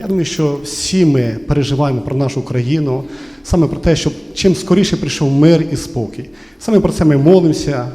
Я думаю, що всі ми переживаємо про нашу країну, саме про те, щоб чим скоріше прийшов мир і спокій. Саме про це ми молимося,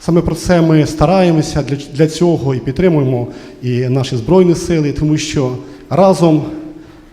саме про це ми стараємося для, для цього і підтримуємо і наші збройні сили, тому що разом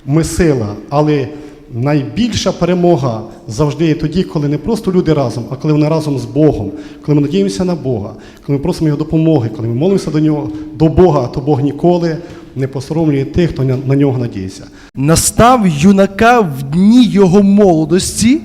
ми сила, але найбільша перемога завжди є тоді, коли не просто люди разом, а коли вони разом з Богом, коли ми надіємося на Бога, коли ми просимо Його допомоги, коли ми молимося до нього, до Бога, то Бог ніколи не посоромлює тих, хто на- нього надіється. Настав юнака в дні його молодості,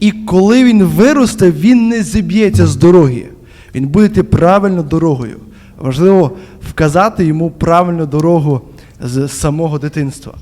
і коли він виросте, він не зіб'ється з дороги. Він буде йти правильно дорогою. Важливо вказати йому правильну дорогу з самого дитинства.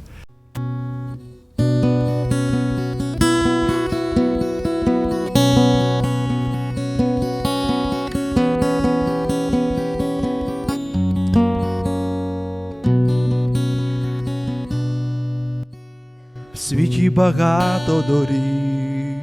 Багато доріг,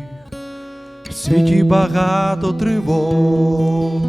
в світі багато тривог,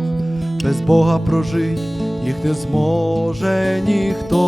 без Бога прожить їх не зможе ніхто.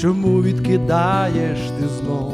Чому відкидаєш ти знов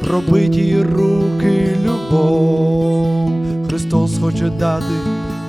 пробиті руки любов? Христос хоче дати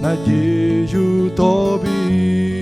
надію тобі.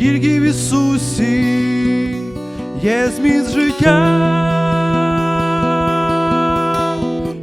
Тільки в Ісусі є зміст життя,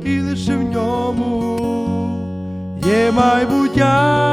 і лише в ньому є майбуття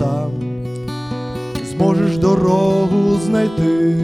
сам зможеш дорогу знайти,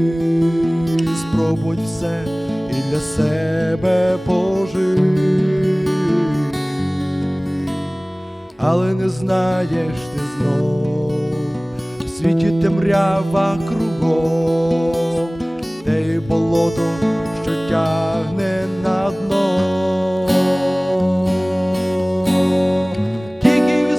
спробуй все і для себе пожив, але не знаєш ти знов в світі темрява кругом, й болото, що тягне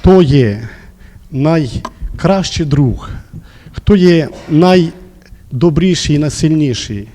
Хто є найкращий друг, хто є найдобріший і найсильніший,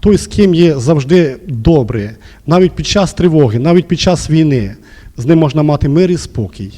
той, з ким є завжди добре, навіть під час тривоги, навіть під час війни, з ним можна мати мир і спокій.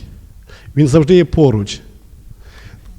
Він завжди є поруч.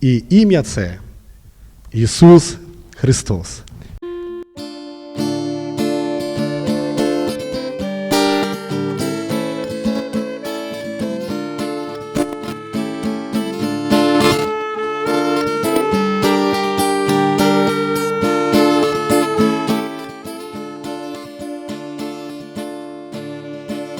І ім'я це Ісус Христос.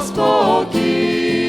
Спокій,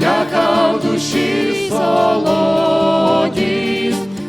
яка в душі солодість,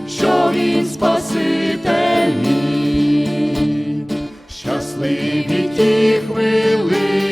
що він спаситель мій. Щасливі ті хвилини,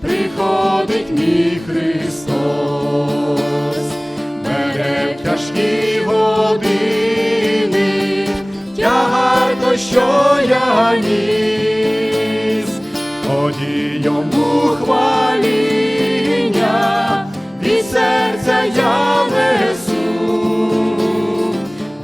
приходить мій Христос, бере тяжкі години, тягар то, що я ніс, тоді йому хваління, від серця я несу.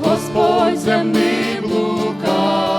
Господь земний блукання,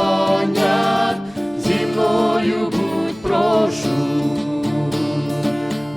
зі мною будь прошу,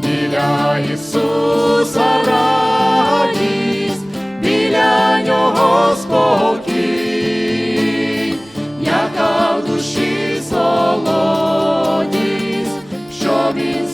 біля Ісуса що він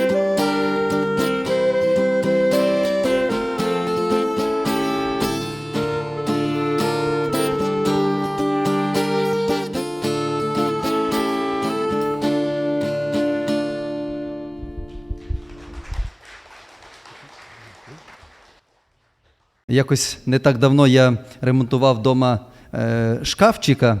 Якось не так давно я ремонтував вдома е, шкафчика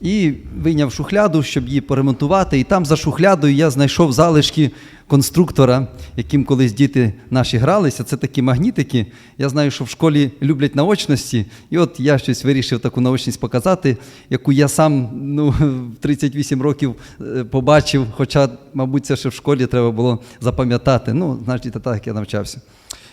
і вийняв шухляду, щоб її поремонтувати. І там за шухлядою я знайшов залишки конструктора, яким колись діти наші гралися. Це такі магнітики. Я знаю, що в школі люблять наочності. І от я щось вирішив таку наочність показати, яку я сам ну, 38 років е, побачив. Хоча, мабуть, це ще в школі треба було запам'ятати. Ну, значить, так як я навчався.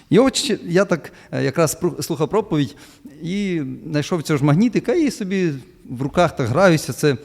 І от я так е, якраз слухав проповідь і знайшов цього ж магнітика, і собі в руках так граюся. Це,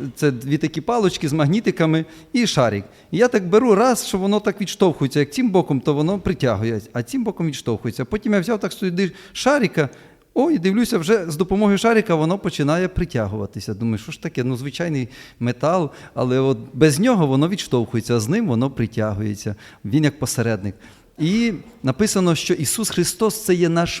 це дві такі палочки з магнітиками і шарик. І я так беру раз, що воно так відштовхується. Як цим боком, то воно притягує, а цим боком відштовхується. Потім я взяв так сюди шарика. О, і дивлюся, вже з допомогою шарика воно починає притягуватися. Думаю, що ж таке? Ну, звичайний метал, але от без нього воно відштовхується, а з ним воно притягується. Він як посередник. І написано, що Ісус Христос це є наш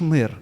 мир.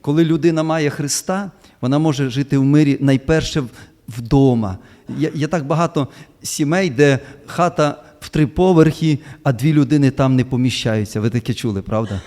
Коли людина має Христа, вона може жити в мирі найперше вдома. Є, є так багато сімей, де хата в три поверхи, а дві людини там не поміщаються. Ви таке чули, правда?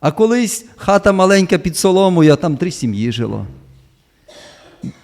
А колись хата маленька під соломою, а там три сім'ї жило.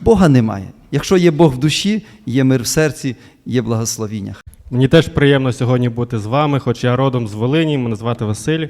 Бога немає. Якщо є Бог в душі, є мир в серці, є благословіння. Мені теж приємно сьогодні бути з вами, хоч я родом з Волині, мене звати Василь.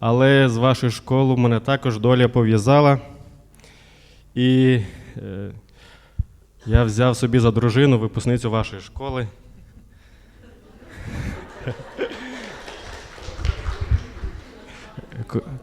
Але з вашою школою мене також доля пов'язала. І е, я взяв собі за дружину випускницю вашої школи.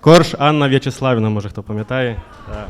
Корж Анна В'ячеславівна, може хто пам'ятає. Так.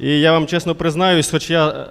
І я вам чесно признаюсь, хоч я,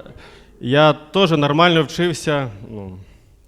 я теж нормально вчився, ну,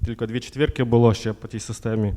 тільки дві четвірки було ще по тій системі.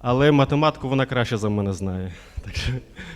Але математику вона краще за мене знає. Так що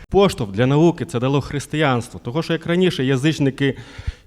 поштовх для науки це дало християнство. Того, що як раніше язичники,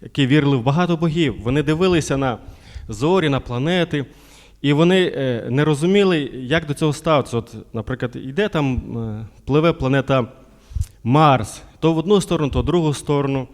які вірили в багато богів, вони дивилися на зорі, на планети, і вони е, не розуміли, як до цього ставитися. От, наприклад, йде там, е, пливе планета Марс, то в одну сторону, то в другу сторону.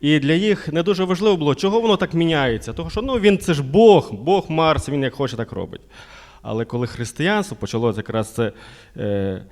І для їх не дуже важливо було, чого воно так міняється. Тому що ну, він це ж Бог, Бог Марс, він як хоче, так робить. Але коли християнство почалося якраз це е,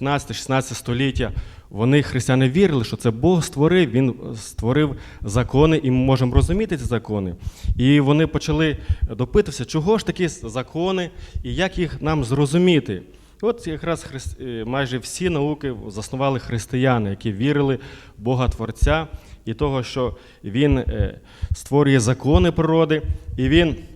15-16 століття, вони християни вірили, що це Бог створив, Він створив закони, і ми можемо розуміти ці закони. І вони почали допитуватися, чого ж такі закони і як їх нам зрозуміти. От якраз хрис- е, майже всі науки заснували християни, які вірили в Бога Творця і того, що Він е, створює закони природи, і Він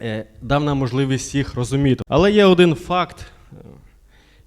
е, дав нам можливість їх розуміти. Але є один факт,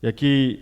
який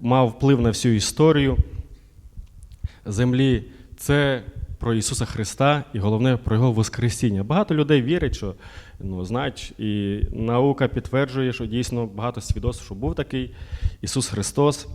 мав вплив на всю історію. землі, це про Ісуса Христа і головне про Його Воскресіння. Багато людей вірять, що ну, знають, і наука підтверджує, що дійсно багато свідоцтв, що був такий Ісус Христос.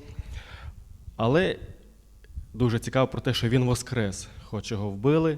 Але дуже цікаво про те, що Він воскрес, хоч його вбили.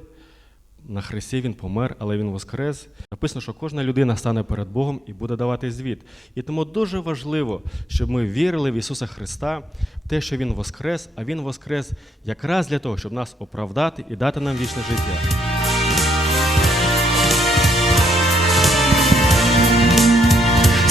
На хресті він помер, але він воскрес. Написано, що кожна людина стане перед Богом і буде давати звіт. І тому дуже важливо, щоб ми вірили в Ісуса Христа, в те, що Він воскрес, а Він воскрес якраз для того, щоб нас оправдати і дати нам вічне життя.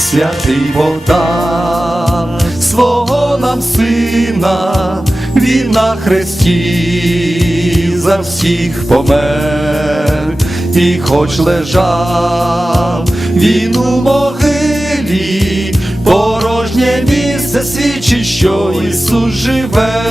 Святий Богдан, свого нам сина, він на хресті за всіх помер, і хоч лежав він у могилі, порожнє місце свідчить, що Ісус живе,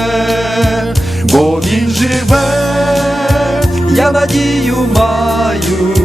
бо Він живе, я надію маю,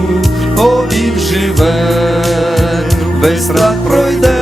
бо Він живе весь страх пройде,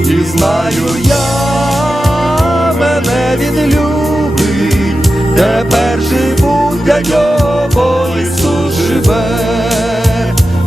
і знаю я, мене він любить, тепер живу для нього, Ісус живе.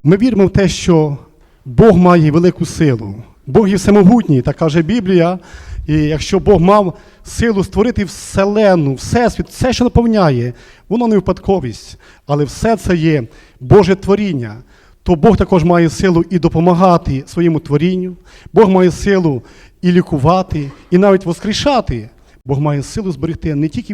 Ми віримо в те, що Бог має велику силу. Бог є всемогутній, так каже Біблія. І якщо Бог мав силу створити вселенну, всесвіт, все, що наповняє, воно не випадковість, але все це є Боже творіння. То Бог також має силу і допомагати своєму творінню, Бог має силу і лікувати, і навіть воскрешати. Бог має силу зберегти не тільки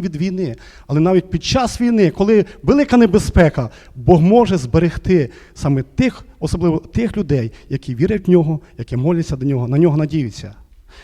від війни, але навіть під час війни, коли велика небезпека, Бог може зберегти саме тих, особливо тих людей, які вірять в нього, які моляться до нього, на нього надіються.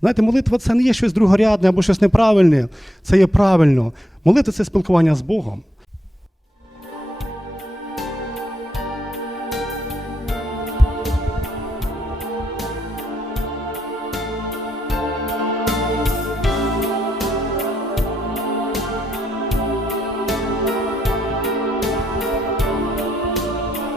Знаєте, молитва це не є щось другорядне або щось неправильне. Це є правильно. Молитва це спілкування з Богом.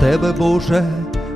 Тебе, Боже,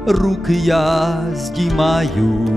руки я здіймаю,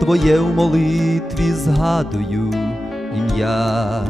Твоє у молитві згадую ім'я,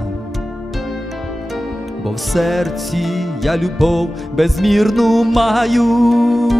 бо в серці я любов безмірну маю,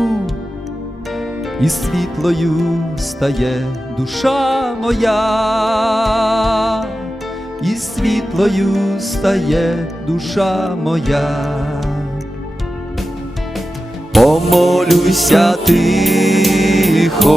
і світлою стає душа моя, і світлою стає душа моя. Помолюся тихо,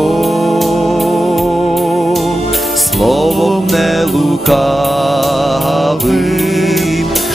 словом не лукавим,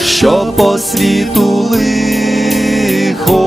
що по світу лихо.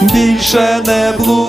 Більше не блукало,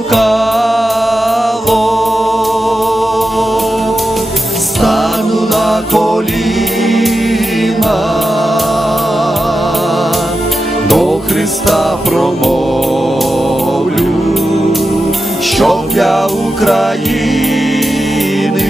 Христа промовлю, щоб для України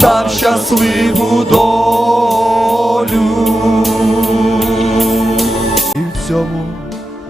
дав щасливу долю. І в цьому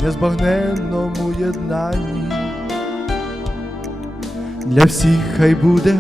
незбагненному єднанні для всіх хай буде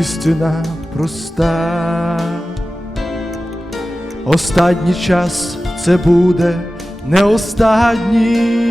істина проста. Останній час це буде не останній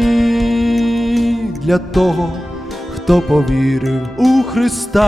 для того, хто повірив у Христа,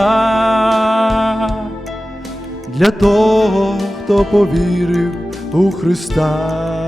для того, хто повірив у Христа.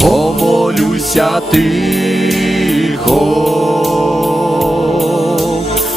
Помолюся тихо,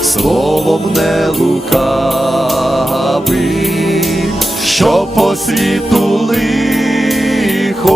словом не лукавим, що по світу лихо.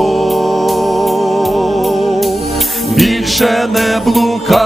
Більше не блукало,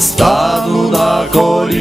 стану на коліна.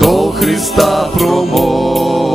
До Христа промовлю,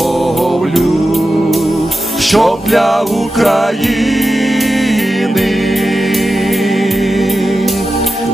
щоб для України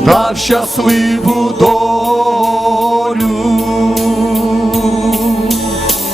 дав щасливу долю.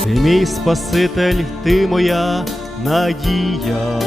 Прийміть мій Спаситель, ти моя надія,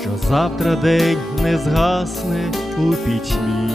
що завтра день не згасне у пітьмі.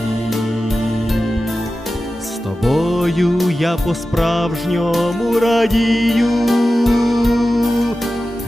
З тобою я по-справжньому радію,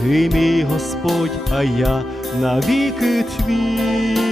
ти мій Господь, а я навіки твій,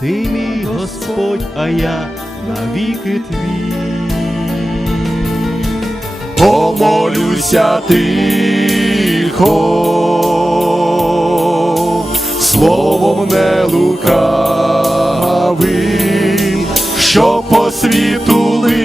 ти мій Господь, а я навіки твій. Помолюся тихо, словом не лукавим, що по світу лихо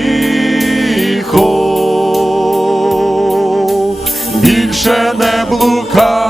більше не блукало,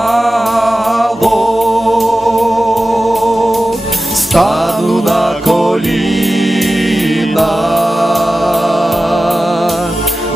на коліна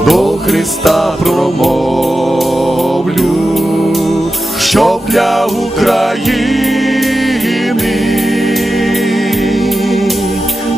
до Христа промовлю, щоб для України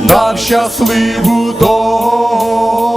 дав щасливу долю.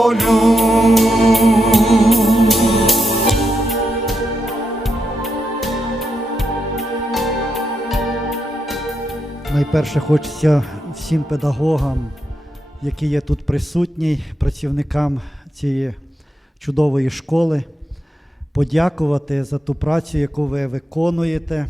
Найперше хочеться всім педагогам, які є тут присутні, працівникам цієї чудової школи, подякувати за ту працю, яку ви виконуєте,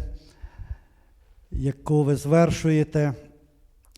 яку ви звершуєте,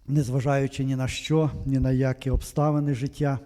незважаючи ні на що, ні на які обставини життя.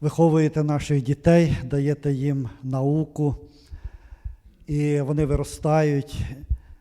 Виховуєте наших дітей, даєте їм науку, і вони виростають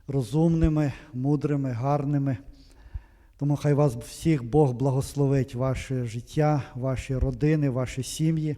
розумними, мудрими, гарними. Тому хай вас всіх Бог благословить, ваше життя, ваші родини, ваші сім'ї.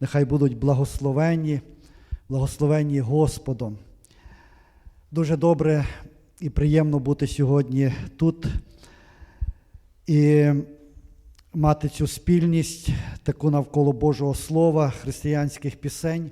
Нехай будуть благословенні, благословенні Господом. Дуже добре і приємно бути сьогодні тут і мати цю спільність, таку навколо Божого Слова, християнських пісень,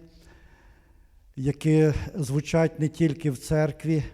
які звучать не тільки в церкві,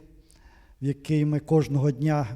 в якій ми кожного дня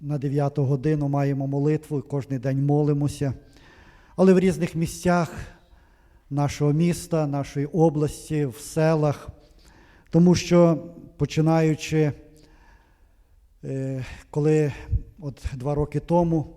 на 9 годину маємо молитву, кожен день молимося, але в різних місцях нашого міста, нашої області, в селах, тому що починаючи, е, коли от два роки тому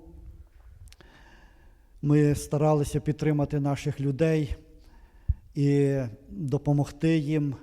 ми старалися підтримати наших людей і допомогти їм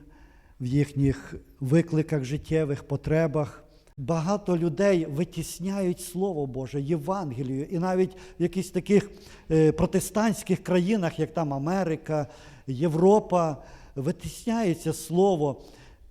в їхніх викликах, життєвих потребах. Багато людей витісняють Слово Боже, Євангелію, і навіть в якихось таких е, протестантських країнах, як там Америка, Європа, витісняється Слово.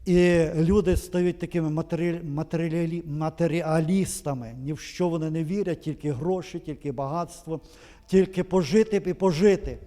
І люди стають такими матері- матеріалі- матеріалістами. Ні в що вони не вірять, тільки гроші, тільки багатство, тільки пожити і пожити.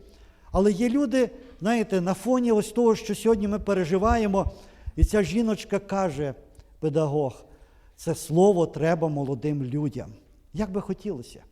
Але є люди, знаєте, на фоні ось того, що сьогодні ми переживаємо, і ця жіночка каже, педагог, це слово треба молодим людям. Як би хотілося,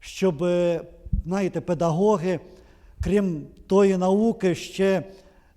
щоб, е, знаєте, педагоги, крім тої науки, ще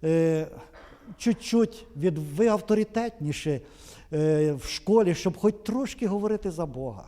е, чуть-чуть від, ви авторитетніші е, в школі, щоб хоч трошки говорити за Бога,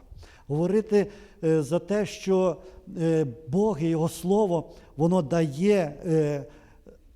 говорити е, за те, що е, Бог і Його Слово, воно дає е,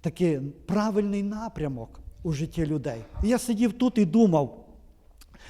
такий правильний напрямок у житті людей. І я сидів тут і думав.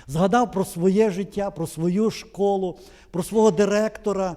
Згадав про своє життя, про свою школу, про свого директора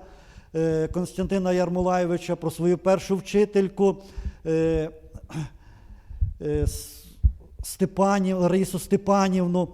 е, Константина Ярмолаєвича, про свою першу вчительку е, е, Степанів, Ларису Степанівну.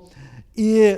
І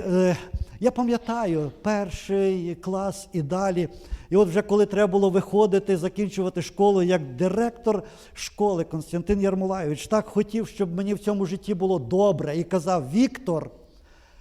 я пам'ятаю перший клас і далі. І от вже коли треба було виходити, закінчувати школу, як директор школи Константин Ярмолаєвич так хотів, щоб мені в цьому житті було добре. І казав: Віктор,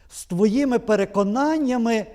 з твоїми переконаннями,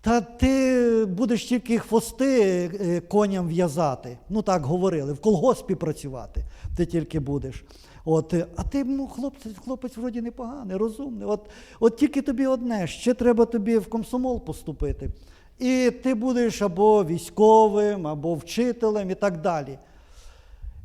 та ти будеш тільки хвости е, коням в'язати. Ну так говорили, в колгоспі працювати ти тільки будеш. От, е, а ти ну, хлопець, хлопець вроді непоганий, розумний. От, от тільки тобі одне, ще треба тобі в комсомол поступити. І ти будеш або військовим, або вчителем і так далі.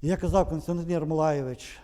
Я казав, Константин Ярмолаєвич,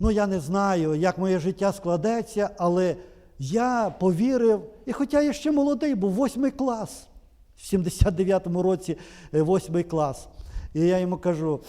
ну я не знаю, як моє життя складеться, але я повірив, і хоча я ще молодий, був восьмий клас, в 79-му році е, восьмий клас. І я йому кажу,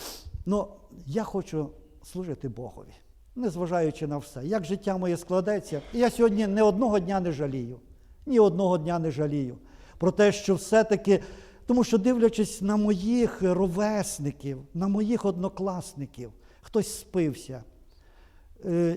Ну, я хочу служити Богові, незважаючи на все. Як життя моє складеться, і я сьогодні ні одного дня не жалію, ні одного дня не жалію про те, що все-таки, тому що дивлячись на моїх ровесників, на моїх однокласників, хтось спився,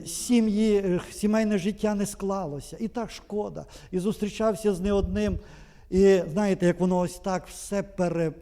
сім'ї, е, сімейне життя не склалося. І так шкода. І зустрічався з не одним. І знаєте, як воно ось так все пере,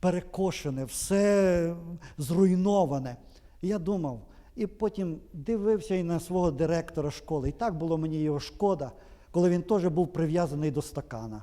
перекошене, все зруйноване. І я думав, і потім дивився і на свого директора школи. І так було мені його шкода, коли він теж був прив'язаний до стакана.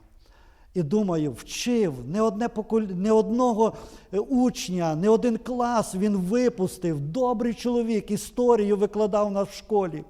І думаю, вчив не, одне поколь... не одного е, учня, не один клас він випустив. Добрий чоловік, історію викладав нас в школі.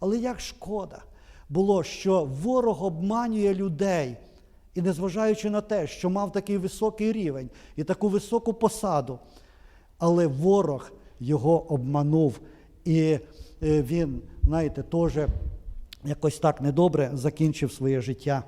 Але як шкода було, що ворог обманює людей. І незважаючи на те, що мав такий високий рівень і таку високу посаду, але ворог його обманув. І е, він, знаєте, теж якось так недобре закінчив своє життя.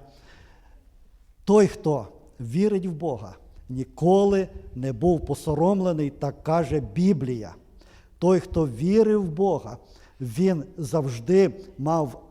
Той, хто вірить в Бога, ніколи не був посоромлений, так каже Біблія. Той, хто вірив в Бога, він завжди мав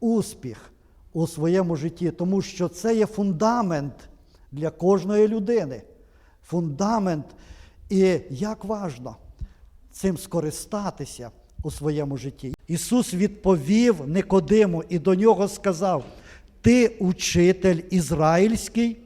успіх у своєму житті, тому що це є фундамент для кожної людини. Фундамент. І як важно цим скористатися у своєму житті. Ісус відповів Никодиму і до нього сказав: Ти учитель ізраїльський,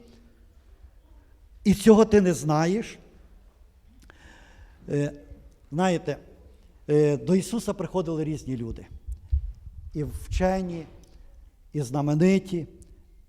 і цього ти не знаєш. Е, Знаєте, е, до Ісуса приходили різні люди. І вчені, і знамениті,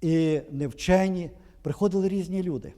і невчені. Приходили різні люди.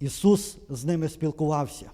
Ісус з ними спілкувався.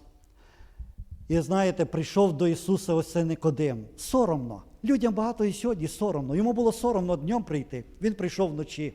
І знаєте, прийшов до Ісуса ось цей Никодим. Соромно. Людям багато і сьогодні соромно. Йому було соромно днем прийти. Він прийшов вночі.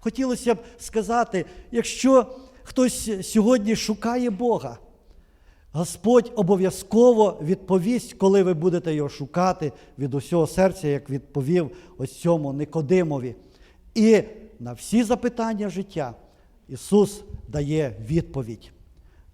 Хотілося б сказати, якщо хтось сьогодні шукає Бога, Господь обов'язково відповість, коли ви будете його шукати від усього серця, як відповів ось цьому Никодимові. І на всі запитання життя Ісус дає відповідь.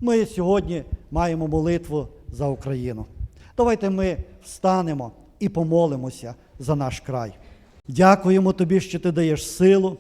Ми сьогодні маємо молитву за Україну. Давайте ми встанемо і помолимося за наш край. Дякуємо Тобі, що Ти даєш силу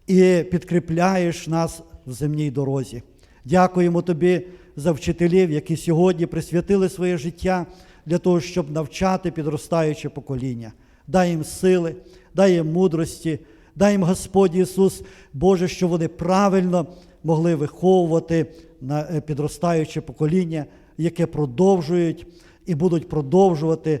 і підкріпляєш нас в земній дорозі. Дякуємо Тобі за вчителів, які сьогодні присвятили своє життя для того, щоб навчати підростаюче покоління. Дай їм сили, дай їм мудрості, дай їм Господь Ісус, Боже, що вони правильно могли виховувати на е, підростаюче покоління, яке продовжують і будуть продовжувати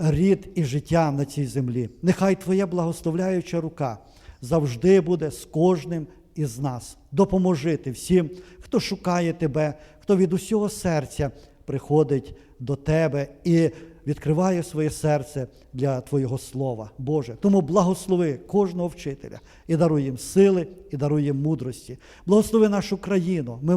рід і життя на цій землі. Нехай Твоя благословляюча рука завжди буде з кожним із нас. Допоможити всім, хто шукає Тебе, хто від усього серця приходить до Тебе і відкриває своє серце для Твоєго слова, Боже. Тому благослови кожного вчителя і даруй їм сили, і даруй їм мудрості. Благослови нашу країну. Ми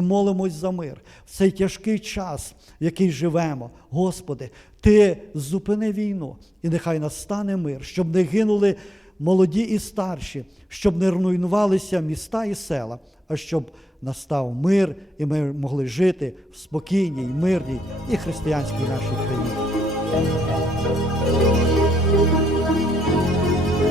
молимось за мир в цей тяжкий час, в який живемо. Господи, Ти зупини війну, і нехай настане мир, щоб не гинули молоді і старші, щоб не руйнувалися міста і села, а щоб настав мир, і ми могли жити в спокійній, мирній і християнській нашій країні.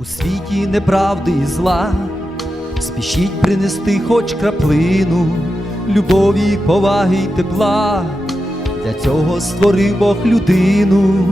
У світі неправди і зла, спішіть принести хоч краплину любові, поваги й тепла. Для цього створив Бог людину,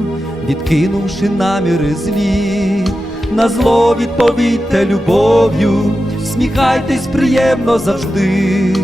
відкинувши наміри злі. На зло відповідьте любов'ю, сміхайтесь приємно завжди,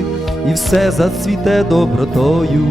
і все зацвіте добротою.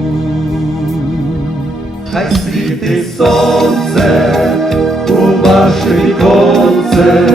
Хай світить сонце у ваше віконце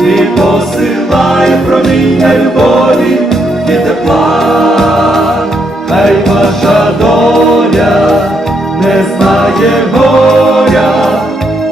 і посилає проміння любові і тепла, хай ваша доля не знає горя,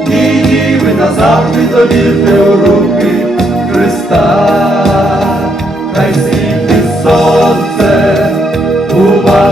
її ви назавжди довірте у руки Христа,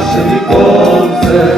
у ваше віконце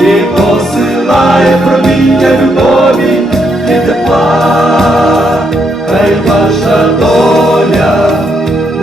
і посилає проміння любові і тепла, хай ваша доля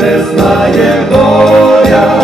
не знає горя,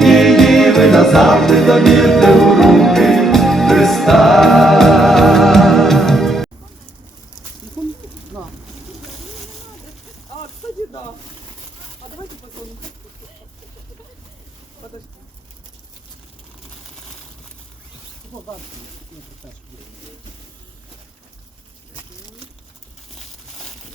її ви назавжди довірте у руки Христа.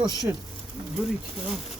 Там що ще? Беріть, а?